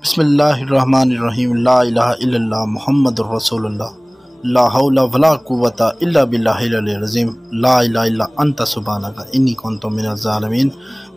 बसमीम ला मोहम्मद रसोल्ला वला क़ुव्वत इल्ला बिल्लाहिल-अज़ीम ला इलाहा इल्ला अंत इन्नी कुन्तु मिनज़-ज़ालिमीन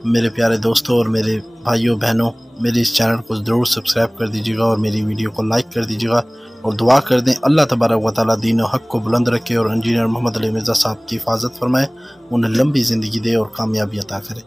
मेरे प्यारे दोस्तों और मेरे भाइयों, बहनों, मेरे इस चैनल को ज़रूर सब्सक्राइब कर दीजिएगा और मेरी वीडियो को लाइक कर दीजिएगा और दुआ कर दें। अल्लाह तबारक व ताली दीन हक़ को बुलंद रखे और इंजीनियर मोहम्मद अली मिर्ज़ा साहब की हिफाजत फरमाए, उन्हें लंबी ज़िंदगी दे और कामयाबी अता करे।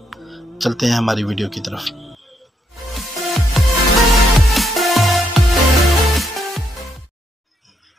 चलते हैं हमारी वीडियो की तरफ़।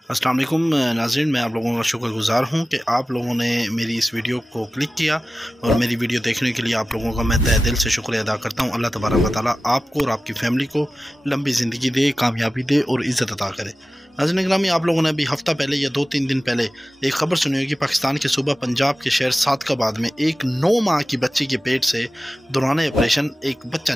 अस्सलाम वालेकुम नाजरीन, मैं आप लोगों का शुक्रगुज़ार हूँ कि आप लोगों ने मेरी इस वीडियो को क्लिक किया और मेरी वीडियो देखने के लिए आप लोगों का मैं तय दिल से शुक्रिया अदा करता हूँ। अल्लाह तबारक ताली आपको और आपकी फ़ैमिली को लंबी ज़िंदगी दे, कामयाबी दे और इज़्ज़त अदा करे। नाजन ग्रामी आप लोगों ने अभी हफ़्ता पहले या दो तीन दिन पहले एक ख़बर सुनी होगी, पाकिस्तान के सूबा पंजाब के शहर सादकाबाद में एक नौ माह की बच्ची के पेट से दौरान ऑपरेशन एक बच्चा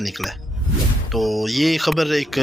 निकला है। तो ये ख़बर एक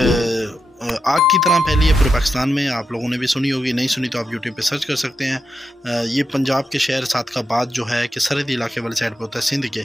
आग की तरह फैली है पूरे पाकिस्तान में। आप लोगों ने भी सुनी होगी, नहीं सुनी तो आप यूट्यूब पे सर्च कर सकते हैं। ये पंजाब के शहर सादकाबाद जो है कि सरहदी इलाके वाले साइड पे होता है सिंध के,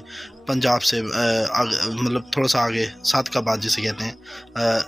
पंजाब से मतलब थोड़ा सा आगे सादकाबाद जिसे कहते हैं।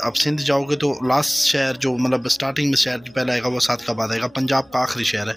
अब सिंध जाओगे तो लास्ट शहर जो मतलब स्टार्टिंग में शहर पहले आएगा वो सादकाबाद आएगा, पंजाब का आखिरी शहर है।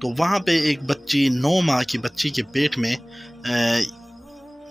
तो वहाँ पर एक बच्ची, नौ माह की बच्ची के पेट में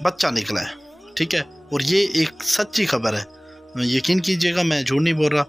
बच्चा निकला है, ठीक है? और ये एक सच्ची खबर है। यकीन कीजिएगा, मैं झूठ नहीं बोल रहा।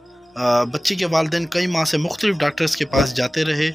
बच्ची के वालदेन कई माह से मुख्तलिफ़ डॉक्टर्स के पास जाते रहे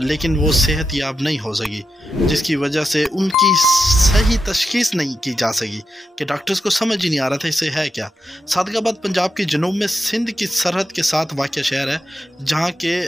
लेकिन वो सेहत याब नहीं हो सकी, जिसकी वजह से उनकी सही तशखीस नहीं की जा सकी, कि डॉक्टर्स को समझ ही नहीं आ रहा था इसे है क्या। सादगाबाद पंजाब के जनूब में सिंध की सरहद के साथ वाक़ शहर है, जहाँ के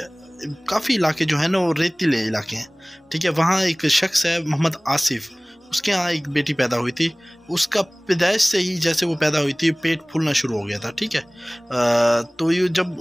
काफ़ी इलाके जो है ना, वो रेतीले इलाके हैं। ठीक है, वहाँ एक शख्स है, मोहम्मद आसिफ। उसके यहाँ एक बेटी पैदा हुई थी। उसका पैदाइश से ही जैसे वो पैदा हुई थी पेट फूलना शुरू हो गया था ठीक है? आ, तो ये जब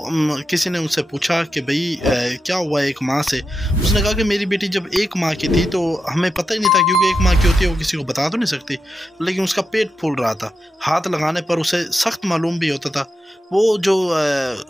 किसी ने उनसे पूछा कि भाई क्या हुआ एक माँ से? उसने कहा कि मेरी बेटी जब एक माँ की थी तो हमें पता ही नहीं था क्योंकि एक माँ की होती है वो किसी को बता तो नहीं सकती। लेकिन उसका पेट फूल रहा था हाथ लगाने पर उसे सख्त मालूम भी होता था। वो जो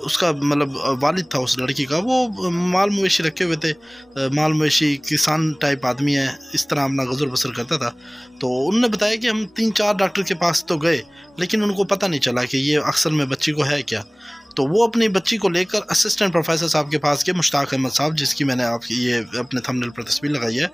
उसका मतलब वालिद था उस लड़की का वो माल मवेशी रखे हुए थे। माल मवेशी किसान टाइप आदमी है इस तरह अपना गज़र बसर करता था। तो उन्होंने बताया कि हम तीन चार डॉक्टर के पास तो गए, लेकिन उनको पता नहीं चला कि ये अक्सर में बच्ची को है क्या। तो वो अपनी बच्ची को लेकर असिस्टेंट प्रोफेसर साहब के पास गए, मुश्ताक अहमद साहब, जिसकी मैंने आपकी ये अपने थंबनेल पर तस्वीर लगाई है।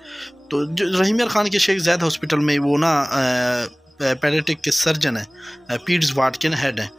तो जो रहीमियर खान के शेख जैद हॉस्पिटल में वो ना पैडेटिक के सर्जन है पीड्स के हेड हैं।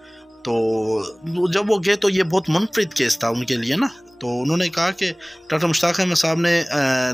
तो जब वो गए तो ये बहुत मुनफरद केस था उनके लिए ना। तो उन्होंने कहा कि डॉक्टर मुश्ताक अहमद साहब ने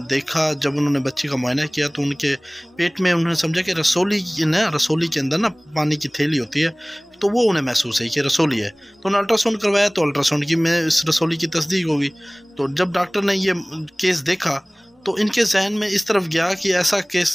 देखा जब उन्होंने बच्ची का मुआयना किया तो उनके पेट में उन्होंने समझा कि रसोली ना, रसोली के अंदर ना पानी की थैली होती है तो वो उन्हें महसूस है कि रसोली है। तो उन्होंने अल्ट्रासाउंड करवाया तो अल्ट्रासाउंड की में इस रसोली की तस्दीक होगी। तो जब डॉक्टर ने ये केस देखा तो इनके जहन में इस तरफ़ गया कि ऐसा केस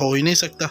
हो ही नहीं सकता।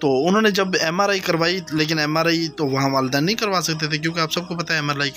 तो उन्होंने जब एम आर आई करवाई, लेकिन एम आर आई तो वहाँ वालदेन नहीं करवा सकते थे, क्योंकि आप सबको पता है एम आर आई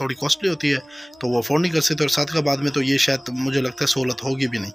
थोड़ी कॉस्टली होती है तो वो अफोर्ड नहीं कर सकते, और साथ का बाद में तो ये शायद मुझे लगता है सहूलत होगी भी नहीं।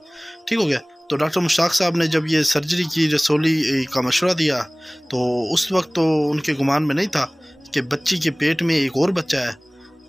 ठीक हो गया? तो डॉक्टर मुश्ताक साहब ने जब ये सर्जरी की रसोली का मशवरा दिया तो उस वक्त तो उनके गुमान में नहीं था कि बच्ची के पेट में एक और बच्चा है।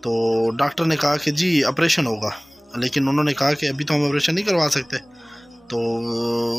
तो डॉक्टर ने कहा कि जी ऑपरेशन होगा, लेकिन उन्होंने कहा कि अभी तो हम ऑपरेशन नहीं करवा सकते। तो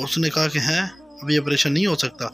उसने कहा कि हैं, अभी ऑपरेशन नहीं हो सकता।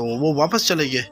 तो वो वापस चले गए।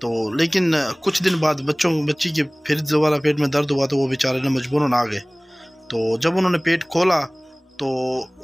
तो लेकिन कुछ दिन बाद बच्चों, बच्ची के फिर दोबारा पेट में दर्द हुआ तो वो बेचारे ने मजबूरन आ गए। तो जब उन्होंने पेट खोला तो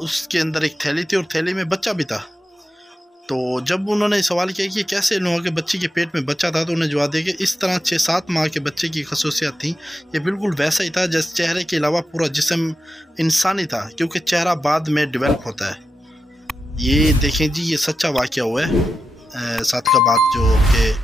उसके अंदर एक थैली थी और थैली में बच्चा भी था। तो जब उन्होंने सवाल किया कि कैसे लोगों के बच्ची के पेट में बच्चा था तो उन्हें जवाब दिया कि इस तरह छः, सात माह के बच्चे की खसूसियात थी। ये बिल्कुल वैसा ही था, जैसे चेहरे के अलावा पूरा जिसम इंसानी था, क्योंकि चेहरा बाद में डेवलप होता है। ये देखें जी, ये सच्चा वाक़ हुआ है। बात जो कि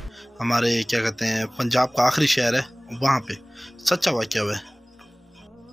हमारे, क्या कहते हैं, पंजाब का आखिरी शहर है, वहाँ पे सच्चा वाक्य हुआ है।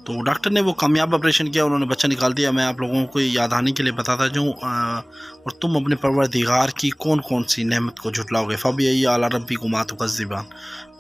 तो डॉक्टर ने वो कामयाब ऑपरेशन किया, उन्होंने बच्चा निकाल दिया। मैं आप लोगों को याद आने के लिए बताता जाऊँ और तुम अपने परवरदिगार की कौन कौन सी नहमत को झुटलाओगे? फ़ब यही आला रबी को मात ज़बान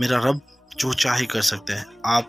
मेरा रब जो चाहे कर सकते हैं। आप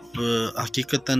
हकीकता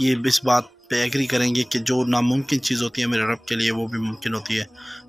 ये इस बात पे एग्री करेंगे कि जो नामुमकिन चीज़ होती है मेरे रब के लिए, वो भी मुमकिन होती है।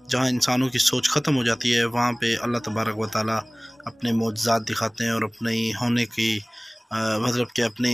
जहाँ इंसानों की सोच ख़त्म हो जाती है, वहाँ पे अल्लाह तबारक व ताली अपने मोजात दिखाते हैं और अपने होने की मतलब कि अपने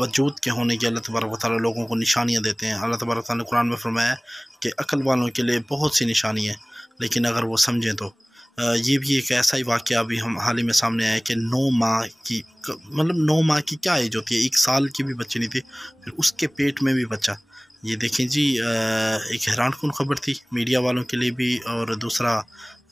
वजूद के होने की अल्लाह तबारक ताली लोगों को निशानियाँ देते हैं। अल्लाह तबारक ताली कुरान में फरमाया कि अक्ल वालों के लिए बहुत सी निशानी है, लेकिन अगर वो समझें तो। ये भी एक ऐसा ही वाक्य अभी हम हाल ही में सामने आया कि नौ माह की मतलब नौ माह की क्या एज होती है? एक साल की भी बच्ची नहीं थी, फिर उसके पेट में भी बच्चा। ये देखें जी एक हैरान कन खबर थी मीडिया वालों के लिए भी और दूसरा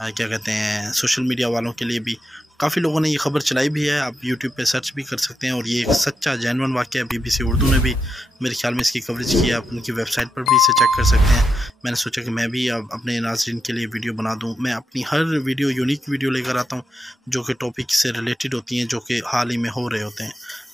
क्या कहते हैं, सोशल मीडिया वालों के लिए भी। काफ़ी लोगों ने ये खबर चलाई भी है। आप यूट्यूब पे सर्च भी कर सकते हैं और ये एक सच्चा जैनवन वाक्य है। बीबीसी उर्दू ने भी मेरे ख्याल में इसकी कवरेज की है। आप उनकी वेबसाइट पर भी इसे चेक कर सकते हैं। मैंने सोचा कि मैं भी अब अपने नाजरन के लिए वीडियो बना दूँ। मैं अपनी हर वीडियो यूनिक वीडियो लेकर आता हूँ, जो कि टॉपिक से रिलेटेड होती हैं, जो कि हाल ही में हो रहे होते हैं।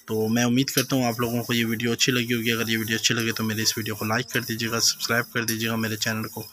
तो मैं उम्मीद करता हूँ आप लोगों को ये वीडियो अच्छी लगी होगी। अगर ये वीडियो अच्छी लगे तो मेरे इस वीडियो को लाइक कर दीजिएगा सब्सक्राइब कर दीजिएगा मेरे चैनल को।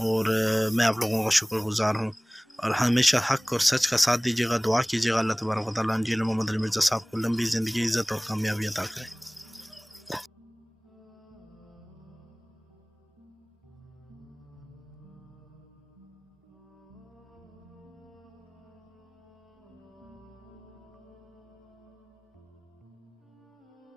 और मैं आप लोगों का शुक्रगुजार हूँ। और हमेशा हक और सच का साथ दीजिएगा, दुआ कीजिएगा। अल्लाह तबारक ताली मोहम्मद मिर्ज़ा साहब को लंबी ज़िंदगी, इज़्ज़त और कामयाबी अता करें।